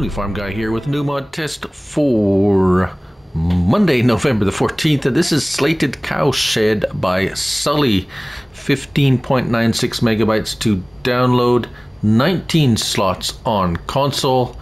Looney Farm Guy here with a new mod test for Monday, November the 14th. And this is Slatted Cowshed by Sully. 15.96 megabytes to download, 19 slots on console.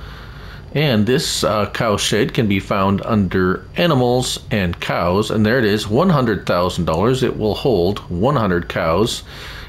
And this uh, cowshed can be found under animals and cows. And there it is $100,000. It will hold 100 cows.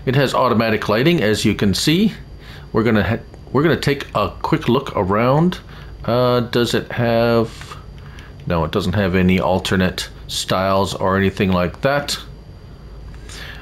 It has automatic lighting, as you can see. We're going to we're going to take a quick look around. Uh, does it have... No, it doesn't have any alternate styles or anything like that.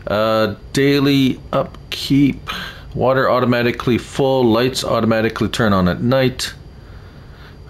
Uh, daily upkeep. Water automatically full. Lights automatically turn on at night.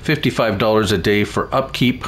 $55 a day for upkeep.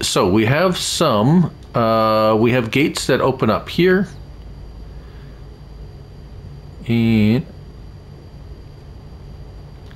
So we have some. Uh, we have gates that open up here and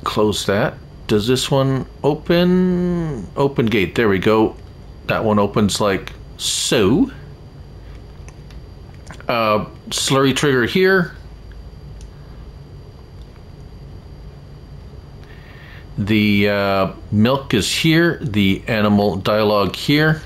close that. Does this one open? Open gate. There we go. That one opens like so. Uh, slurry trigger here. The uh, milk is here. The animal dialogue here.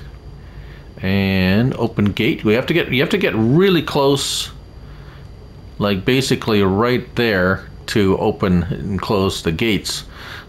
And open gate. We have to get. You have to get really close like basically right there to open and close the gates.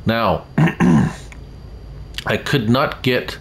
Now, I could not get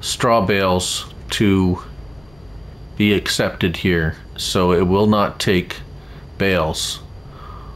straw bales to be accepted here, so it will not take bales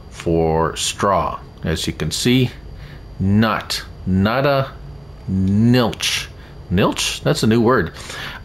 for straw. As you can see, not, nada, nilch. Nilch? That's a new word.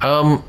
Um,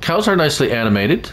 cows are nicely animated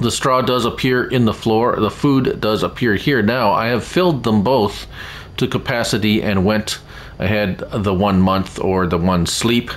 the straw does appear in the floor. The food does appear here. Now i have filled them both to capacity and went ahead the one month or the one sleep.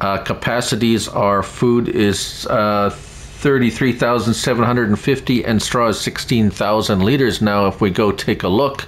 Uh, capacities are food is uh, 33,750 and straw is 16,000 liters. Now if we go take a look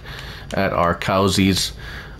at our cowsies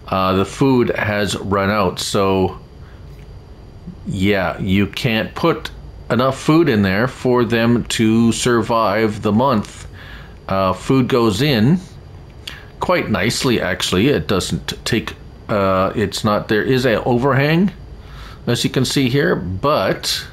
uh, the food has run out. So yeah you can't put enough food in there for them to survive the month. Uh, food goes in quite nicely, actually. It doesn't take, uh, it's not, there is an overhang, as you can see here, but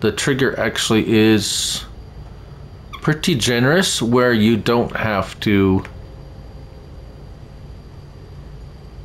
the trigger actually is pretty generous where you don't have to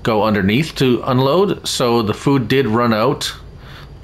go underneath to unload. So the food did run out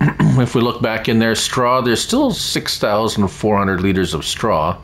if we look back in there, straw, there's still 6,400 liters of straw,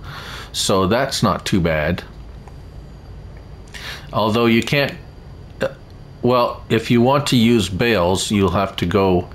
so that's not too bad. Although you can't, uh, well, if you want to use bales, you'll have to go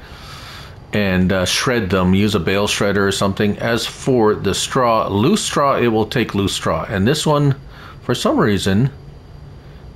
and uh, shred them, use a bale shredder or something. As for the straw, loose straw, it will take loose straw. And this one, for some reason,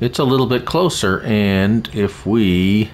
it's a little bit closer. And if we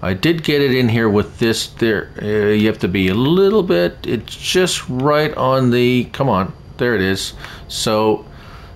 I did get it in here with this there. Uh, you have to be a little bit, it's just right on the, come on, there it is. So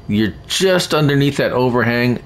you're just underneath that overhang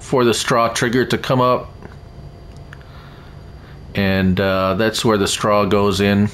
for the straw trigger to come up. And uh, that's where the straw goes in.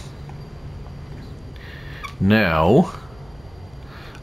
Now,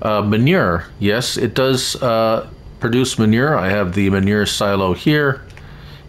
uh, manure. Yes, it does uh, produce manure. I have the manure silo here.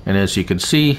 And as you can see,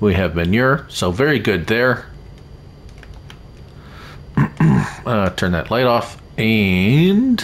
we have manure, so very good there. uh, turn that light off. And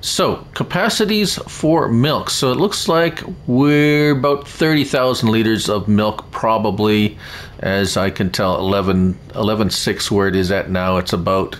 so capacities for milk. So it looks like we're about 30,000 liters of milk probably. As I can tell, 11, 11.6 where it is at now, it's about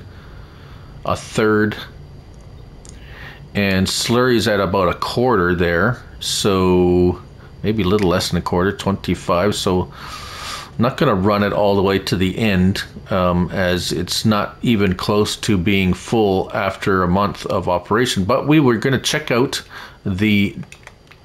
a third. And slurry's at about a quarter there. So maybe a little less than a quarter, 25. So I'm not going to run it all the way to the end um, as it's not even close to being full after a month of operation. But we were going to check out the,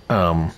um,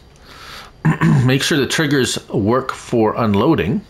make sure the triggers work for unloading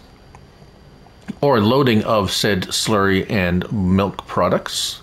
or loading of said slurry and milk products.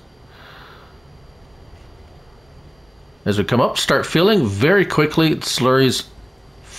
As we come up, start filling very quickly. Slurries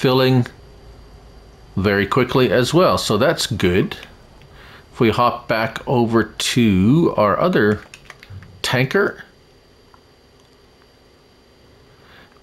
filling very quickly as well. So that's good. If we hop back over to our other tanker,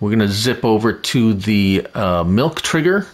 We're going to zip over to the uh, milk trigger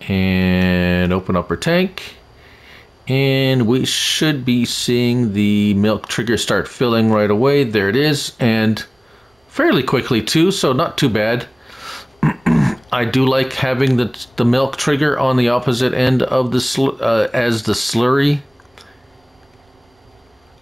and open up our tank. And we should be seeing the milk trigger start filling right away. There it is. And fairly quickly too, so not too bad. I do like having the, the milk trigger on the opposite end of the uh, as the slurry.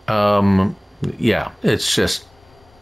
Um, yeah, it's just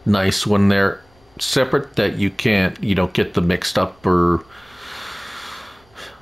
nice when they're separate that you can't you don't get them mixed up or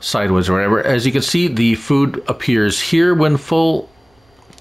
sideways or whatever. As you can see, the food appears here when full.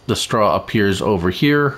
The straw appears over here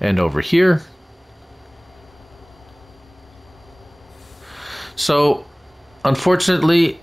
and over here. So, unfortunately,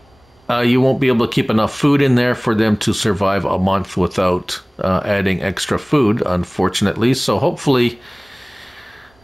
uh, you won't be able to keep enough food in there for them to survive a month without uh, adding extra food, unfortunately. So, hopefully,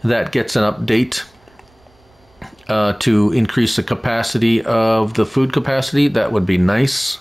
that gets an update uh, to increase the capacity of the food capacity. That would be nice.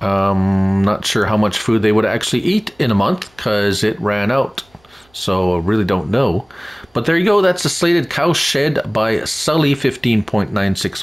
Um, not sure how much food they would actually eat in a month because it ran out. So I really don't know. But there you go. That's the slatted cow shed by Sully, 15.96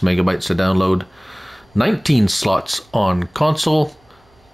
megabytes to download, 19 slots on console.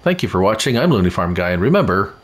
Thank you for watching. I'm Looney Farm Guy, and remember,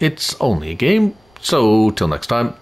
it's only a game. So till next time,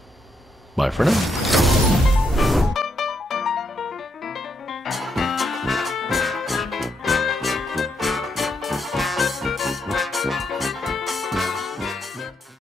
bye for now.